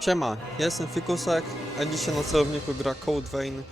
Siema, jestem Fikusek, a dzisiaj na celowniku gra Code Vein,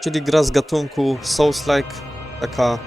czyli gra z gatunku Souls-like, taka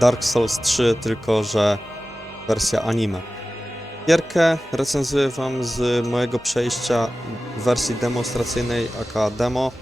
Dark Souls 3, tylko że wersja anime. Gierkę recenzuję wam z mojego przejścia w wersji demonstracyjnej, aka demo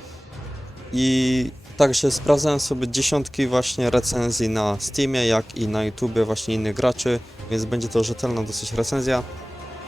i także sprawdzałem sobie dziesiątki właśnie recenzji na Steamie, jak i na YouTubie właśnie innych graczy, więc będzie to rzetelna dosyć recenzja.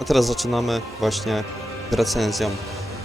A teraz zaczynamy właśnie recenzją.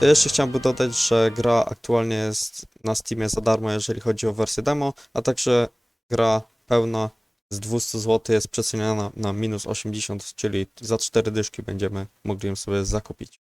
Jeszcze chciałbym dodać, że gra aktualnie jest na Steamie za darmo, jeżeli chodzi o wersję demo, a także gra pełna z 200 zł jest przeceniana na minus 80, czyli za 4 dyszki będziemy mogli ją sobie zakupić.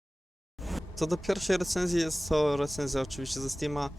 Co do pierwszej recenzji, jest to recenzja oczywiście ze Steama.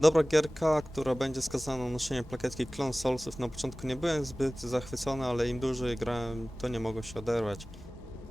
Dobra gierka, która będzie skazana na noszenie plakietki Clone Soulsów. Na początku nie byłem zbyt zachwycony, ale im dłużej grałem, to nie mogło się oderwać.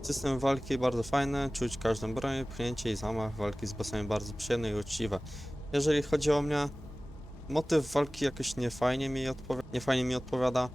System walki bardzo fajny, czuć każdą broń, pchnięcie i zamach walki z bossami bardzo przyjemne i uczciwe. Jeżeli chodzi o mnie, motyw walki jakoś nie fajnie mi, odpowi- nie fajnie mi odpowiada.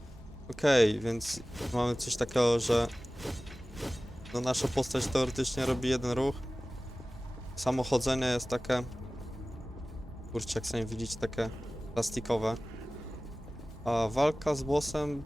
Okej, więc mamy coś takiego, że no nasza postać teoretycznie robi jeden ruch. Samochodzenie jest takie, kurczę jak sami widzicie, takie plastikowe. A walka z bossem,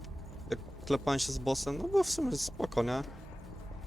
jak klepanie się z bossem, no bo w sumie spoko, nie?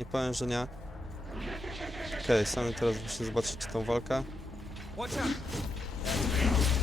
Nie powiem, że nie. Okej, sami teraz właśnie zobaczycie tą walkę.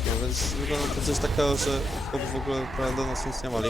No więc wygląda to coś takiego, że chłop w ogóle prawie do nas nic nie wali.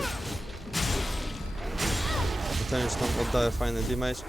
I ten już tam oddaje fajny damage.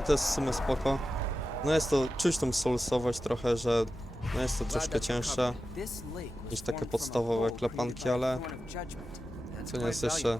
I to jest w sumie spoko. No jest to, czuć tą soulsowość trochę, że no jest to troszkę cięższe niż takie podstawowe klepanki, ale to nie jest jeszcze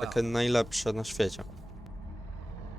takie najlepsze na świecie.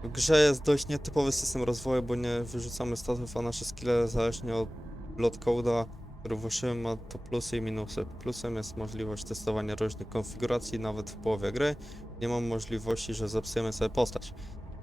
W grze jest dość nietypowy system rozwoju, bo nie wyrzucamy statów, a nasze skille zależnie od blood code'a, który włoszymy ma to plusy i minusy. Plusem jest możliwość testowania różnych konfiguracji nawet w połowie gry. Nie mam możliwości, że zepsujemy sobie postać.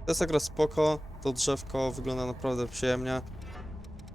To jest gra spoko, to drzewko wygląda naprawdę przyjemnie.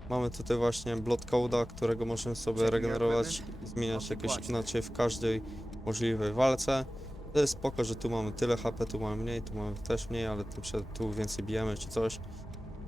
Mamy tutaj właśnie blood code'a, którego możemy sobie regenerować i zmieniać jakoś inaczej w każdej możliwej walce. To jest spoko, że tu mamy tyle HP, tu mamy mniej, tu mamy też mniej, ale tu, tu więcej bijemy czy coś.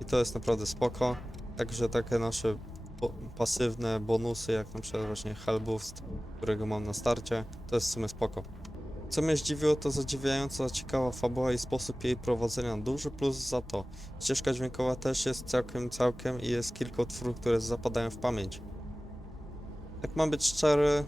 I to jest naprawdę spoko. Także takie nasze bo pasywne bonusy, jak na przykład właśnie Hell Boost, którego mam na starcie, to jest w sumie spoko. Co mnie zdziwiło, to zadziwiająca, ciekawa fabuła i sposób jej prowadzenia. Duży plus za to. Ścieżka dźwiękowa też jest całkiem, całkiem i jest kilka utworów, które zapadają w pamięć. Jak mam być szczery,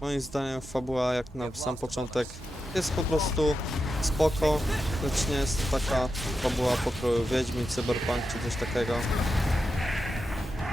moim zdaniem fabuła, jak na sam początek, jest po prostu spoko, lecz nie jest to taka fabuła pokroju Wiedźmin, Cyberpunk czy coś takiego.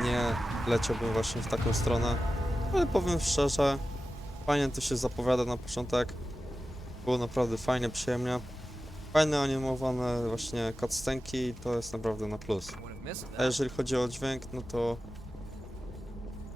Nie leciałbym właśnie w taką stronę, ale powiem szczerze, fajnie to się zapowiada na początek. Było naprawdę fajnie, przyjemnie. Fajne animowane właśnie cutscenki, to jest naprawdę na plus. A jeżeli chodzi o dźwięk, no to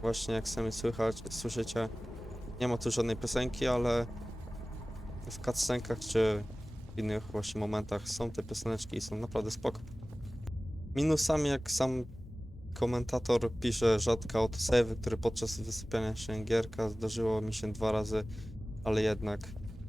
właśnie jak sami słychać, słyszycie, nie ma tu żadnej piosenki, ale w cutscenkach czy w innych właśnie momentach są te pioseneczki i są naprawdę spoko. Minusami, jak sam komentator pisze, rzadka autosave, które podczas wysypiania się gierka zdarzyło mi się dwa razy, ale jednak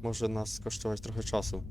może nas kosztować trochę czasu.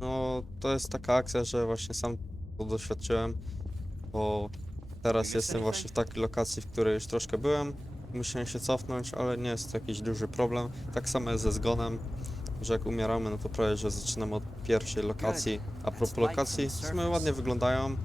No, to jest taka akcja, że właśnie sam to doświadczyłem, bo teraz jestem właśnie w takiej lokacji, w której już troszkę byłem. Musiałem się cofnąć, ale nie jest to jakiś duży problem. Tak samo jest ze zgonem, że jak umieramy, no to prawie, że zaczynamy od pierwszej lokacji. A propos lokacji, w sumie ładnie wyglądają,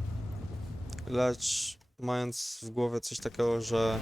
lecz mając w głowie coś takiego, że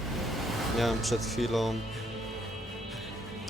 miałem przed chwilą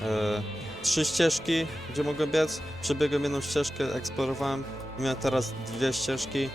e, trzy ścieżki, gdzie mogę biec, przebiegłem jedną ścieżkę, eksplorowałem, miałem teraz dwie ścieżki,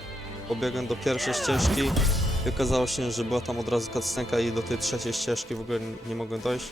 pobiegłem do pierwszej ścieżki i okazało się, że była tam od razu cutscenka i do tej trzeciej ścieżki w ogóle nie, mogłem dojść.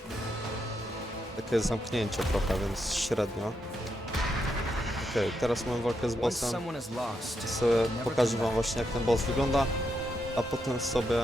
Takie zamknięcie trochę, więc średnio. Okej, teraz mam walkę z bossem. Sobie pokażę wam właśnie jak ten boss wygląda, a potem sobie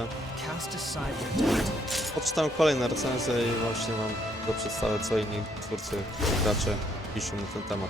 poczytam kolejne recenzje i właśnie wam to przedstawię, co inni twórcy, gracze piszą na ten temat.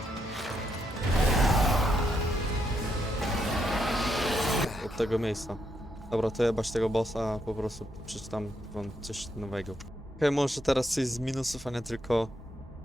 Od tego miejsca. Dobra, to jebać tego bossa, po prostu przeczytam wam coś nowego. Okej, może teraz coś z minusów, a nie tylko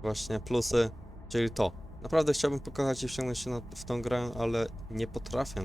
właśnie plusy, czyli to. Naprawdę chciałbym pokochać i wciągnąć się na, w tą grę, ale nie potrafię.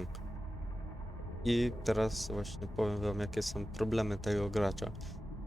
I teraz właśnie powiem wam, jakie są problemy tego gracza.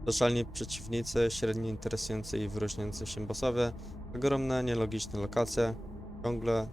Totalni przeciwnicy, średnio interesujący i wyróżniający się bossowie, ogromne, nielogiczne lokacje, ciągle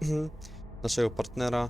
naszego partnera,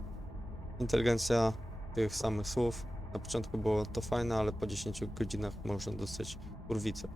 inteligencja tych samych słów. Na początku było to fajne, ale po 10 godzinach można dostać kurwicę.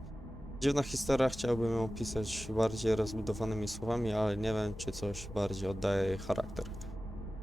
Dziwna historia, chciałbym ją opisać bardziej rozbudowanymi słowami, ale nie wiem, czy coś bardziej oddaje jej charakter.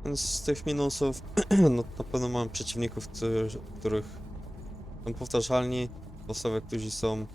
Więc z tych minusów, no na pewno mam przeciwników, którzy, których są powtarzalni, bossowie, którzy są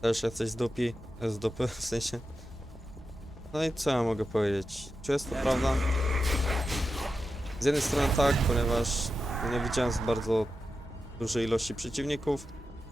też jacyś z dupi, z dupy w sensie. No i co ja mogę powiedzieć? Czy jest to prawda? Z jednej strony tak, ponieważ nie widziałem za bardzo dużej ilości przeciwników,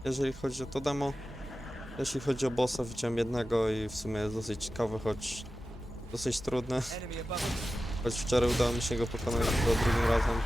jeżeli chodzi o to demo. Jeśli chodzi o bossa, widziałem jednego i w sumie jest dosyć ciekawy, choć dosyć us. Choć wczoraj udało mi się go pokonać za drugim razem.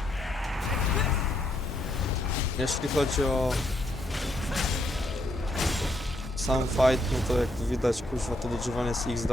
Jeśli chodzi o sam fight, no to jak widać, kuźwa, to dodżywanie z XD.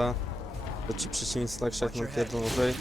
To ci przeciwnicy tak się jak wyżej.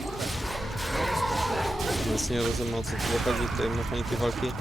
Więc nie rozumiem o co tu chodzi, tej mechaniki walki.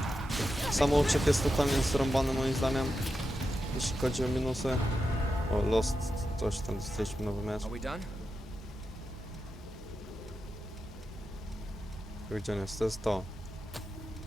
Samouczek jest totalnie zrąbany moim zdaniem. Jeśli chodzi o minusy. O, Lost, coś tam, dostaliśmy nowy mecz. Gdzie on jest? To jest to.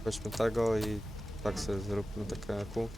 Weźmy tego i tak sobie zróbmy takie jaku.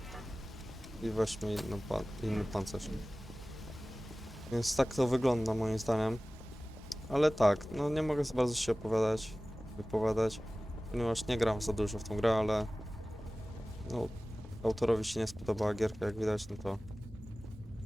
I weźmy inny, pa inny pancerz. Więc tak to wygląda moim zdaniem. Ale tak, no nie mogę za bardzo się opowiadać, wypowiadać, ponieważ nie gram za dużo w tą grę, ale no, autorowi się nie spodobała gierka, jak widać, no to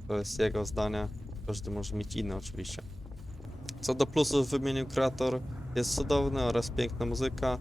to jest jego zdanie. Każdy może mieć inne oczywiście. Co do plusów wymienił kreator, jest cudowny oraz piękna muzyka.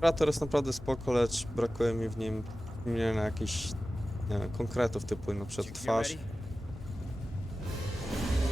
Kreator jest naprawdę spoko, lecz brakuje mi w nim wymienienia jakichś nie wiem, konkretów typu na przykład twarz,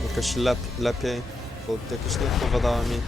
jakoś lep, lepiej, bo jakoś nie odpowiadała mi.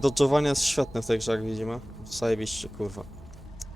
Dodżowanie jest świetne w tej grze, jak widzimy. Zajebiście, kurwa.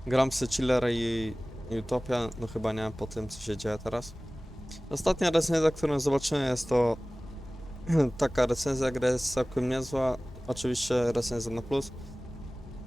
Gramsy, Chiller i Utopia, no chyba nie, po tym co się dzieje teraz. Ostatnia recenzja, którą zobaczyłem jest to taka recenzja, gra jest całkiem niezła. Oczywiście recenzja na plus.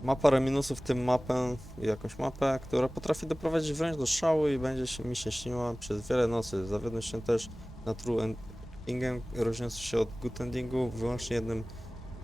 Ma parę minusów, w tym mapę i jakąś mapę, która potrafi doprowadzić wręcz do szału i będzie się mi się śniła przez wiele nocy. Zawiodłem się też na True Endingiem, różniący się od Good Endingu wyłącznie jednym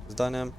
zdaniem,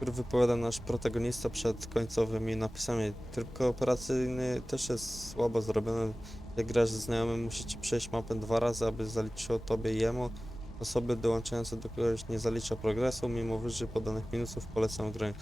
który wypowiada nasz protagonista przed końcowymi napisami. Tryb kooperacyjny też jest słabo zrobiony. Jak grasz ze znajomym, musicie przejść mapę dwa razy, aby zaliczyło tobie jemu. Osoby dołączające do kogoś nie zalicza progresu, mimo wyżej podanych minusów polecam grę.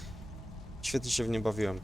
Świetnie się w nie bawiłem.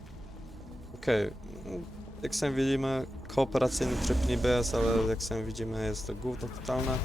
Okej, mm, jak sami widzimy, kooperacyjny tryb niby jest, ale jak sami widzimy jest to gówno totalne.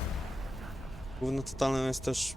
Gówno totalne jest też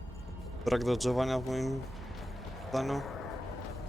brak dodżowania w moim zdaniu.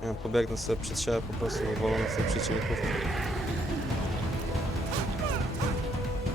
Wiem, pobiegnę sobie przed siebie po prostu, wywalony sobie przeciwników.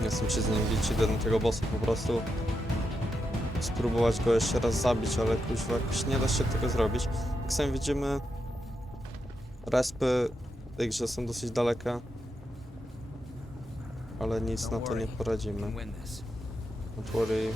Nie chcę się z nim bić, idę na tego bossa po prostu. Spróbować go jeszcze raz zabić, ale kuźwa jakoś nie da się tego zrobić. Jak sami widzimy, respy w tej grze są dosyć dalekie. Ale nic na to nie poradzimy. Don't worry.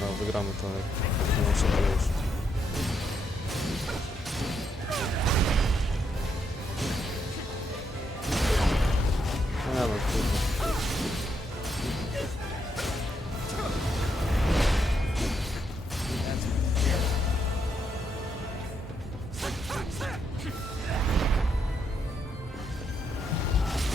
No, wygramy to. jak- Nie ma się już.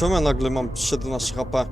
Czemu ja nagle mam 17 HP?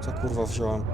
Co kurwa wziąłem?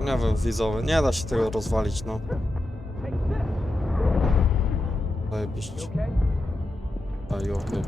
Nie wiem, widzowie, nie da się tego rozwalić, no. Zajebiście. Okay? A i okej,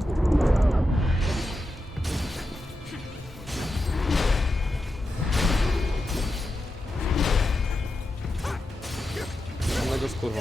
kurwa.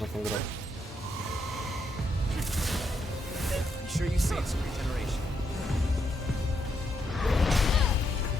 Na tą grę.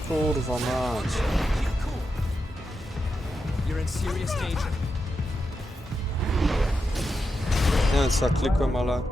Kurwa mać. Nie wiem co ja klikłem, ale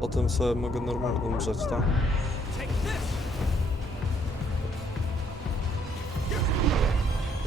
potem sobie mogę normalnie umrzeć, tak? This.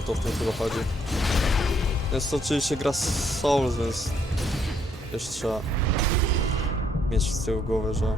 to w tym chyba chodzi. Jest to oczywiście gra Souls, więc też trzeba mieć z tyłu głowy, że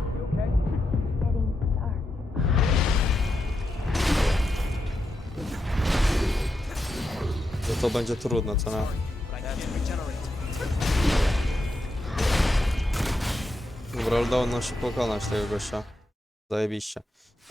że to będzie trudne, co nie? Dobra, udało nam się pokonać tego gościa. Zajebiście.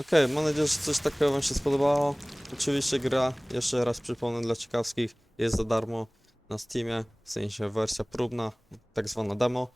Okej, mam nadzieję, że coś takiego wam się spodobało. Oczywiście gra, jeszcze raz przypomnę dla ciekawskich, jest za darmo na Steamie, w sensie wersja próbna, tak zwana demo.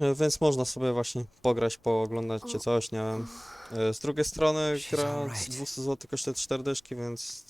E, Więc można sobie właśnie pograć, pooglądać czy coś, nie wiem. E, Z drugiej strony gra z 200 zł kosztuje 4 dyszki, więc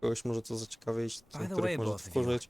kogoś może to zaciekawić, By niektórych może to wkurzyć.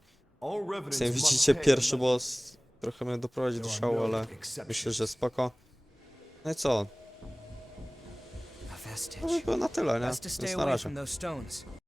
Jak widzicie, pierwszy boss trochę mnie doprowadzi do szału, no ale myślę, że spoko. No i co? To by vestige. było na tyle, nie? Więc na razie.